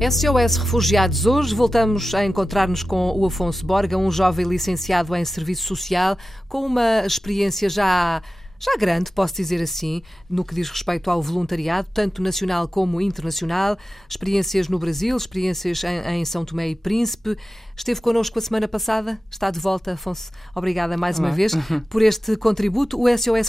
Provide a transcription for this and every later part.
SOS Refugiados. Hoje voltamos a encontrar-nos com o Afonso Borga, um jovem licenciado em Serviço Social, com uma experiência já já grande, posso dizer assim, no que diz respeito ao voluntariado, tanto nacional como internacional, experiências no Brasil, experiências em, em São Tomé e Príncipe. Esteve connosco a semana passada, está de volta, Afonso. Obrigada mais Olá. uma vez por este contributo. O SOS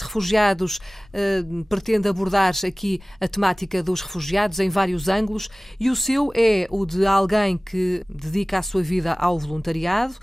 Refugiados uh, pretende abordar aqui a temática dos refugiados em vários ângulos e o seu é o de alguém que dedica a sua vida ao voluntariado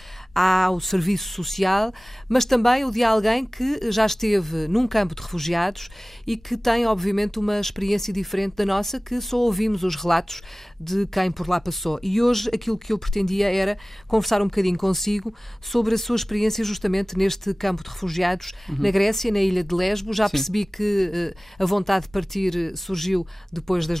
há o serviço social, mas também o de alguém que já esteve num campo de refugiados e que tem, obviamente, uma experiência diferente da nossa, que só ouvimos os relatos de quem por lá passou. E hoje aquilo que eu pretendia era conversar um bocadinho consigo sobre a sua experiência justamente neste campo de refugiados uhum. na Grécia, na ilha de Lesbo. Já Sim. percebi que uh, a vontade de partir surgiu depois das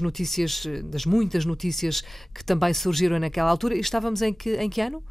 notícias, eh, das muitas notícias que também surgiram naquela altura. E estávamos em que, em que ano?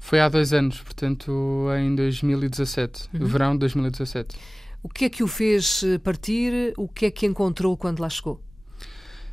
Foi há dois anos, portanto, em 2017, uhum. verão de 2017. O que é que o fez eh, partir? O que é que encontrou quando lá chegou?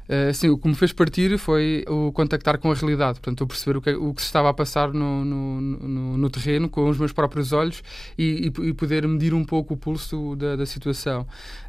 Uh, sim, o que me fez partir foi o contactar com a realidade, portanto, eu perceber o que, o que se estava a passar no, no, no, no terreno com os meus próprios olhos e, e, e poder medir um pouco o pulso da, da situação.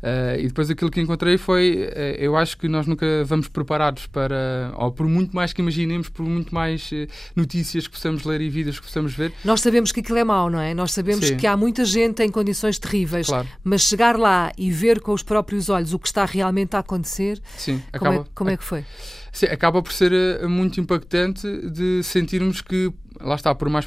Uh, e depois aquilo que encontrei foi, uh, eu acho que nós nunca vamos preparados para, ou por muito mais que imaginemos, por muito mais notícias que possamos ler e vídeos que possamos ver. Nós sabemos que aquilo é mau, não é? Nós sabemos sim. que há muita gente em condições terríveis, claro. mas chegar lá e ver com os próprios olhos o que está realmente a acontecer, sim, acaba, como é, como é que foi? Sim, acaba por ser muito impactante de sentirmos que lá está, por mais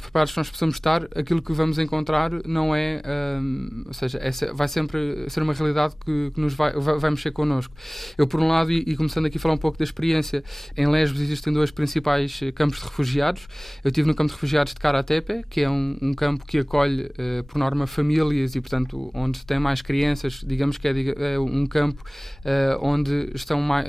preparados que nós possamos estar, aquilo que vamos encontrar não é, um, ou seja, é, vai sempre ser uma realidade que, que nos vai, vai, vai, mexer connosco. Eu, por um lado, e, e, começando aqui a falar um pouco da experiência, em Lesbos existem dois principais eh, campos de refugiados. Eu estive no campo de refugiados de Karatepe, que é um, um campo que acolhe, uh, por norma, famílias e, portanto, onde tem mais crianças, digamos que é, é um campo uh, onde estão mais,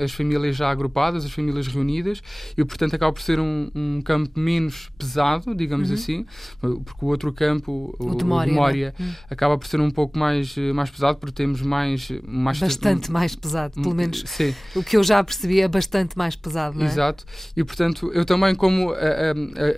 as famílias já agrupadas, as famílias reunidas, e, portanto, acaba por ser um, um campo menos pesado pesado, digamos uhum. assim, porque o outro campo, o, o de Mória, o de Mória né? acaba por ser um pouco mais, mais pesado, porque temos mais. mais bastante mais pesado, pelo menos sim. o que eu já percebi é bastante mais pesado. Não é? Exato, e portanto, eu também, como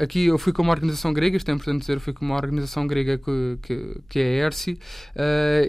aqui eu fui com uma organização grega, isto é importante dizer, fui com uma organização grega que, que, que é a ERSI, uh,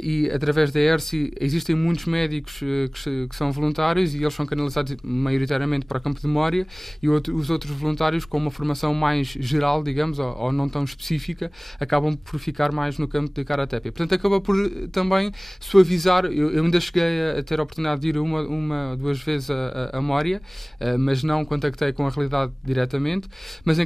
e através da ERSI existem muitos médicos uh, que, que, são voluntários e eles são canalizados maioritariamente para o campo de Mória, e outro, os outros voluntários com uma formação mais geral geral, digamos, ou, ou, não tão específica, acabam por ficar mais no campo de karatepe. Portanto, acaba por eh, também suavizar. Eu, eu ainda cheguei a, ter a oportunidade de ir uma, uma duas vezes a, a, a Mória, uh, mas não contactei com a realidade diretamente. Mas em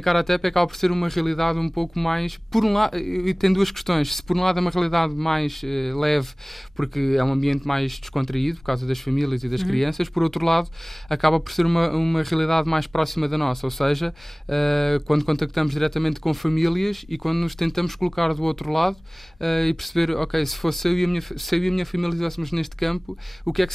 karatepe acaba por ser uma realidade um pouco mais. Por um lado, tem duas questões. Se por um lado é uma realidade mais uh, leve, porque é um ambiente mais descontraído por causa das famílias e das uhum. crianças, por outro lado, acaba por ser uma, uma realidade mais próxima da nossa. Ou seja, uh, quando contactamos diretamente com famílias e quando nos tentamos colocar do outro lado uh, e perceber, ok, se fosse eu e a minha, se eu e a minha família estivéssemos neste campo, o que é que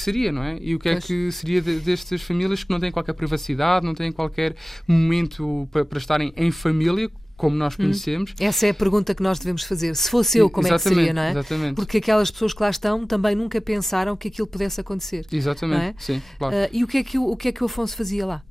seria, não é? E o que é que seria de, destas famílias que não têm qualquer privacidade, não têm qualquer momento para, para estarem em família, como nós hum. conhecemos. Hum. Essa é a pergunta que nós devemos fazer. Se fosse eu, como exatamente, é que seria, não é? Exatamente. Porque aquelas pessoas que lá estão também nunca pensaram que aquilo pudesse acontecer. Exatamente, é? sim, claro. Uh, e o que, é que o, o que é que o Afonso fazia lá?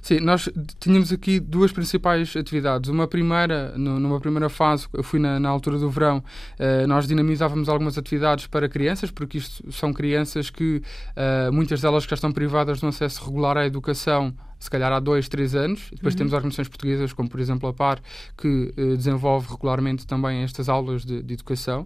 Sim, nós tínhamos aqui duas principais atividades. Uma primeira, numa primeira fase, eu fui na, na altura do verão, uh, nós dinamizávamos algumas atividades para crianças, porque isto são crianças que uh, muitas delas já estão privadas de um acesso regular à educação se calhar há dois, três anos. Depois uhum. temos organizações portuguesas, como por exemplo a PAR, que uh, desenvolve regularmente também estas aulas de, de educação.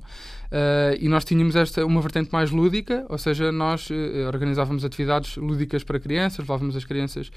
Uh, e nós tínhamos esta uma vertente mais lúdica, ou seja, nós uh, organizávamos atividades lúdicas para crianças, levávamos as crianças,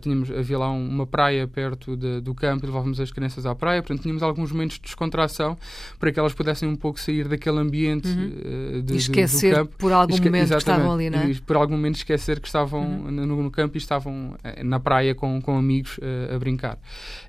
tínhamos, havia lá um, uma praia perto de, do campo e levávamos as crianças à praia, portanto tínhamos alguns momentos de descontração para que elas pudessem um pouco sair daquele ambiente uhum. de, e esquecer do campo. por algum Esque momento que estavam ali, não é? E, por algum momento esquecer que estavam uhum. no, no, campo e estavam na praia com, com amigos uh, a brincar.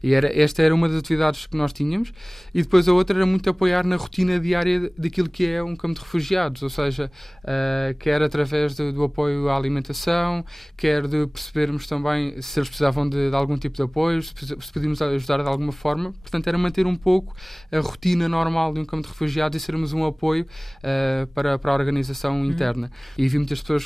E era, esta era uma das atividades que nós tínhamos. E depois a outra era muito apoiar na rotina diária daquilo que é um campo de refugiados, ou seja, uh, quer através de, do apoio à alimentação, quer de percebermos também se eles precisavam de, de algum tipo de apoio, se, se podíamos ajudar de alguma forma. Portanto, era manter um pouco a rotina normal de um campo de refugiados e sermos um apoio uh, para, para a organização uhum. interna. E vi muitas pessoas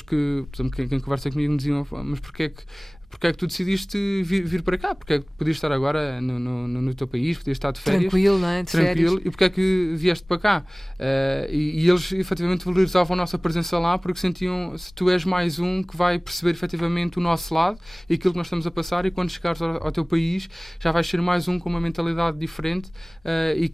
que, por exemplo, quem, quem conversa comigo me diziam, mas porquê é que porque é que tu decidiste vir, vir para cá? Porque é que podias estar agora no, no, no, teu país, podias estar de férias. Tranquilo, não é? De tranquilo. Férias. E porque é que vieste para cá? Uh, e, e, eles efetivamente valorizavam a nossa presença lá porque sentiam se tu és mais um que vai perceber efetivamente o nosso lado e aquilo que nós estamos a passar e quando chegares ao, ao teu país já vais ser mais um com uma mentalidade diferente uh, e,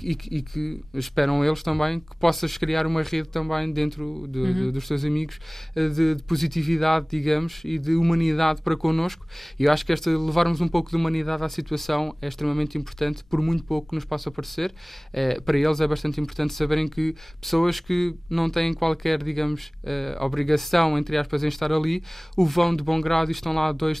e, e, que esperam eles também que possas criar uma rede também dentro de, uhum. de, dos teus amigos uh, de, de positividade, digamos, e de humanidade para connosco. E eu acho que esta levarmos um pouco de humanidade à situação é extremamente importante, por muito pouco que nos possa parecer. É, para eles é bastante importante saberem que pessoas que não têm qualquer, digamos, uh, obrigação, entre aspas, em estar ali, o vão de bom grado e estão lá dois,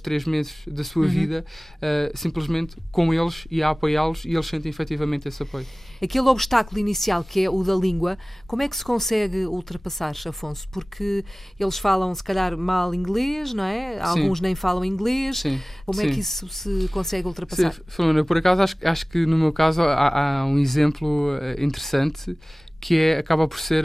três meses da sua uhum. vida, uh, simplesmente com eles e a apoiá-los, e eles sentem efetivamente esse apoio. Aquele obstáculo inicial que é o da língua, como é que se consegue ultrapassar, Afonso? Porque eles falam, se calhar, mal inglês, não é? Alguns Sim. nem falam inglês. Sim. Como Sim. é que isso se consegue ultrapassar? Sim, por acaso, acho, acho que no meu caso há, há um exemplo eh, interessante que é, acaba por ser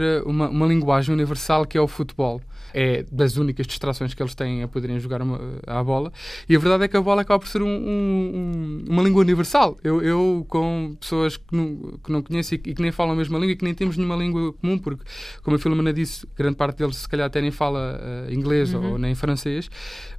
eh, uma, uma linguagem universal que é o futebol é das únicas distrações que eles têm a poderem jogar uma, a bola. E a verdade é que a bola acaba por ser um, um, uma língua universal. Eu, eu com pessoas que não, que não conheço e que nem falam a mesma língua e que nem temos nenhuma língua comum, porque, como a Filomena disse, grande parte deles se calhar até nem fala uh, inglês uhum. ou nem francês,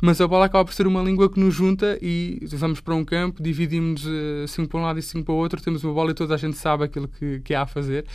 mas a bola acaba por ser uma língua que nos junta e vamos para um campo, dividimos uh, cinco para um lado e cinco para o outro, temos uma bola e toda a gente sabe aquilo que, que há a fazer.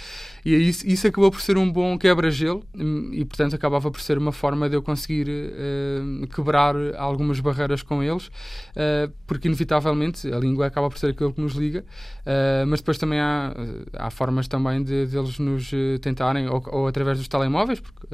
E isso, isso acabou por ser um bom quebra-gelo e, portanto, acabava por ser uma forma de eu conseguir uh, quebrar algumas barreiras com eles, uh, porque inevitavelmente a língua acaba por ser aquilo que nos liga, uh, mas depois também há, há formas também de, de eles nos tentarem, ou, ou, através dos telemóveis, porque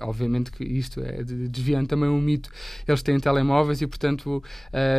obviamente que isto é de, desviando também um mito, eles têm telemóveis e portanto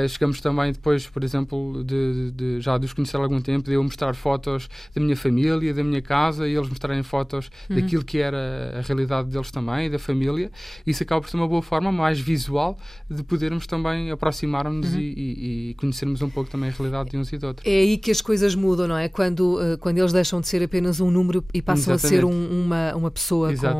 chegamos também depois, por exemplo, de, de, já de os conhecer há algum tempo, de eu mostrar fotos da minha família, da minha casa e eles mostrarem fotos uhum. daquilo que era a realidade deles também, da família isso acaba por ser uma boa forma, mais visual, de podermos também aproximar-nos uhum. e, e, conhecermos um pouco também a realidade de uns e de outros. É aí que as coisas mudam, não é? Quando, uh, quando eles deixam de ser apenas um número e passam Exatamente. a ser um, uma, uma pessoa Exato.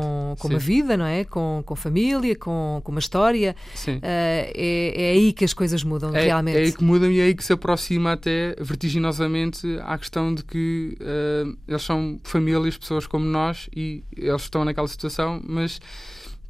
com, com uma vida, não é? Com, com família, com, com uma história. Sim. Uh, é, é aí que as coisas mudam, é, realmente. É aí que mudam e é aí que se aproxima até vertiginosamente à questão de que uh, eles são famílias, pessoas como nós e eles estão naquela situação, mas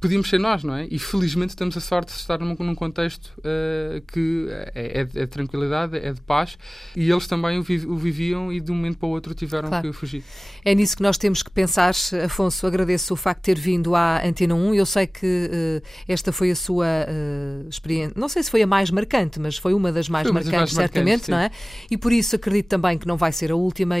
podíamos ser nós, não é? E felizmente temos a sorte de estar num, num contexto uh, que é, é, de é tranquilidade, é de paz e eles também o, vi, o, viviam e de um momento para o outro tiveram claro. que fugir. É nisso que nós temos que pensar. Afonso, agradeço o facto de ter vindo à Antena 1. Eu sei que uh, esta foi a sua uh, experiência, não sei se foi a mais marcante, mas foi uma das mais foi marcantes, mais certamente, não é? E por isso acredito também que não vai ser a última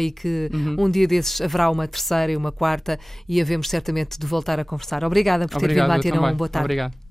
e que uhum. um dia desses haverá uma terceira e uma quarta e havemos certamente de voltar a conversar. Obrigada por ter Obrigado vindo à Antena 1. Boa tarde. Obrigado.